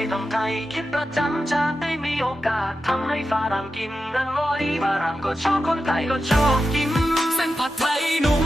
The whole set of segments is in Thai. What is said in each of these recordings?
ยทำไทยคิดประจำจะได้มีโอกาสทำให้ฝรั่งกินอร่อยฝรั่งก็ชอบคนไทยก็ชอบกิน เส้นผัดไทยนุ่ม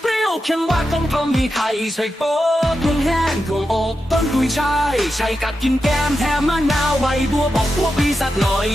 เปรี้ยวเค็มหวานกลมกลมมีไข่ใส่โป๊ะถั่วแห้งถั่วอบต้นกุยช่ายใช่กัดกินแกมแถมมะนาวใบบัวบอกพวกพี่สักหน่อย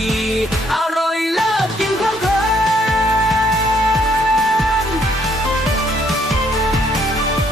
อร่อยเลิศกินเพลินเพลิน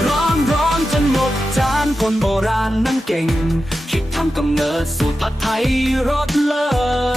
ร้อนร้อนจนหมดจานคนโบราณนั้นเก่ง กำเนิดสูตรผัดไทยรสเลิ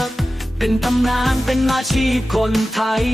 ศเป็นตำนานเป็นอาชีพคนไทย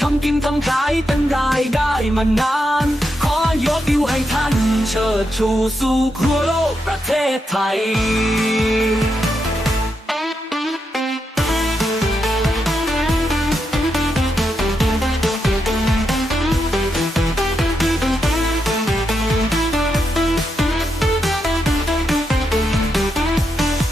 ทำกินทำขายเป็นรายได้มานาน ขอยกยิ้วให้ท่าน เชิดชูสู่ครัวโลกประเทศไทย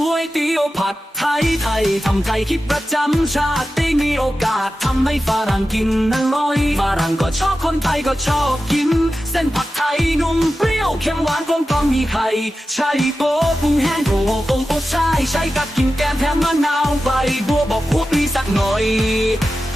ก๋วยเตี๋ยวผัดไทยไทยทำไทยคิดประจำชาติได้มีโอกาสทำให้ฝรั่งกินอร่อยฝรั่งก็ชอบคนไทยก็ชอบกิน เส้นผัดไทยนุ่มเปรี้ยวเค็มหวานกลมกล่อมมีไข่ใช่โป๊ปรุงแห้งโอ้โหโอ้ใช่ใช่กับกินแกมแถมมะนาวใบบัวบอกหัวปลีสักหน่อย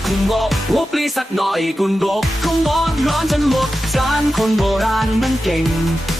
คุณบอกหัวปลีสักหน่อยคุณบอกคงร้อนร้อนจนหมดจานคนโบราณมันเก่ง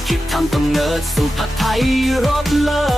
คิดทำกำเนิดสูตรผัดไทยรสเลิศ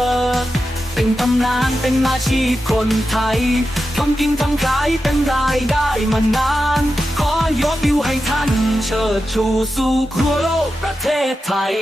เป็นตำนานเป็นอาชีพคนไทยทำกินทำขายเป็นรายได้มานาน ขอยกยิ้วให้ท่าน เชิดชูสู่ครัวโลกประเทศไทย